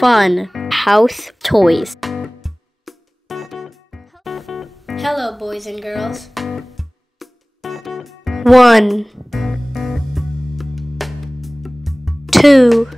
fun house toys. Hello, boys and girls. One, two,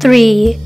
three,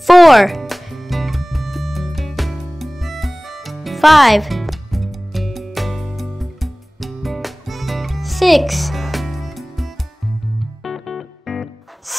four, five, six,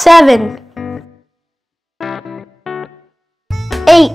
seven, eight,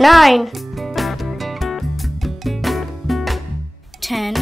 nine, ten,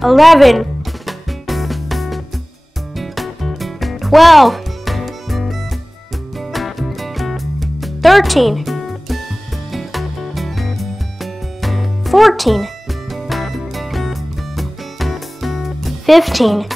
eleven, twelve, thirteen, fourteen, fifteen,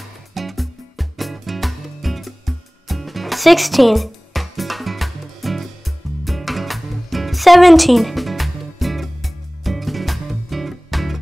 sixteen, seventeen,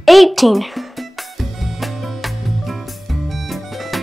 eighteen,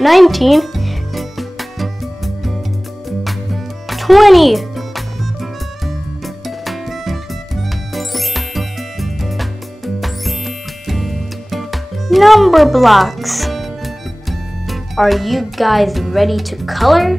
nineteen, twenty. Number blocks. Are you guys ready to color?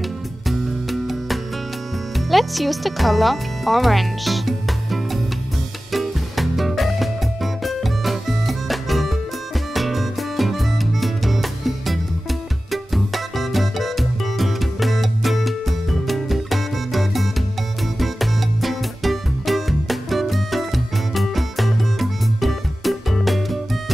Let's use the color orange.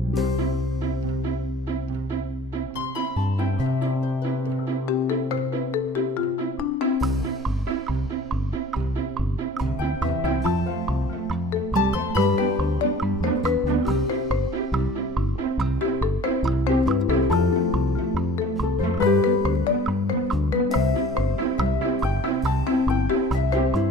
Bye.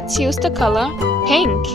Let's use the color pink.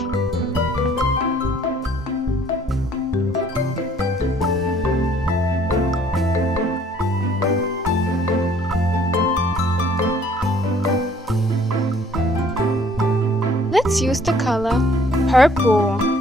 Let's use the color purple.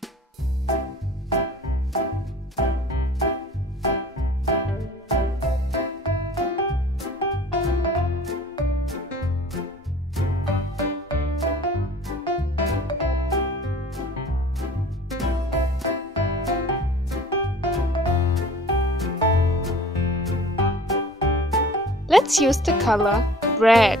Let's use the color red.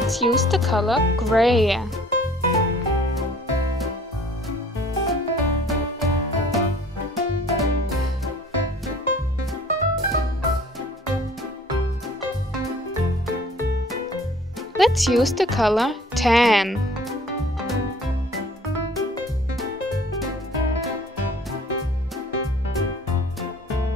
Let's use the color gray. Let's use the color tan.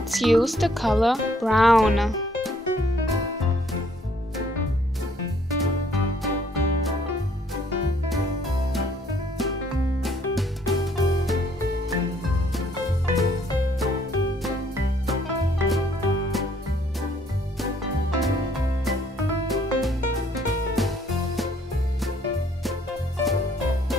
Let's use the color brown.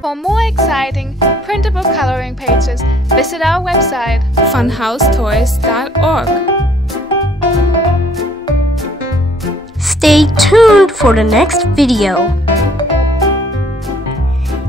For more exciting printable coloring pages, visit our website funhousetoys.org. Stay tuned for the next video.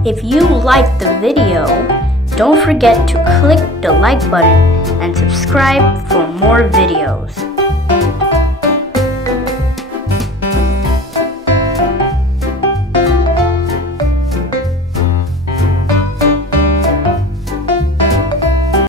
If you liked the video, don't forget to click the like button and subscribe for more videos.